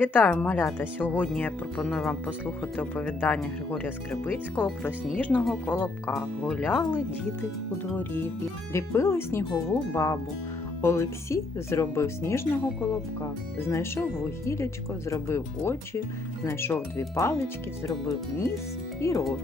Вітаю, малята! Сьогодні я пропоную вам послухати оповідання Григорія Скрипицького про сніжного колобка. Гуляли діти у дворі, ліпили снігову бабу. Олексій зробив сніжного колобка, знайшов вугілячко, зробив очі, знайшов дві палички, зробив ніс і рот.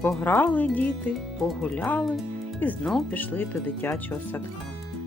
Пограли діти, погуляли і знов пішли до дитячого садка.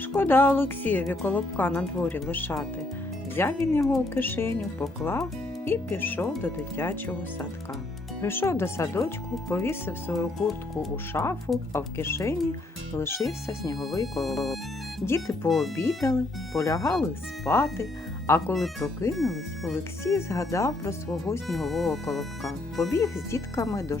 Шкода Олексієві колобка на дворі лишати. Взяв він його у кишеню, поклав і пішов до дитячого садка. Прийшов до садочку, повісив свою куртку у шафу, а в кишені лишився сніговий колобок. Діти пообідали, полягали спати, а коли прокинулись, Олексій згадав про свого снігового колобка. Побіг з дітками до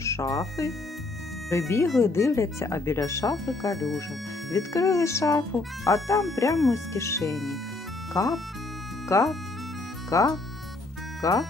шафи. Прибігли, дивляться, а біля шафи калюжа. Відкрили шафу, а там прямо з кишені. Кап, кап, кап, кап.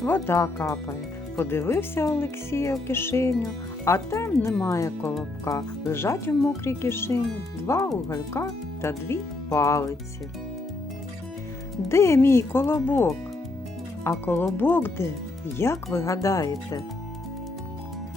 Вода капає. Подивився Олексія в кишеню, а там немає колобка. Лежать у мокрій кишені два уголька та дві палиці. Де мій колобок? А колобок де? Як ви гадаєте?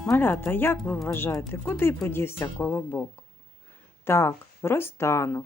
Малята, як ви вважаєте, куди подівся колобок? Так, розтанув.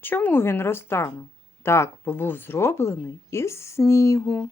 Чому він розтанув? Так, бо був зроблений із снігу.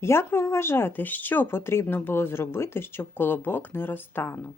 Як ви вважаєте, що потрібно було зробити, щоб колобок не розтанув?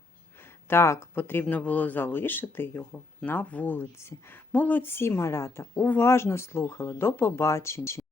Так, потрібно було залишити його на вулиці. Молодці малята, уважно слухали. До побачення.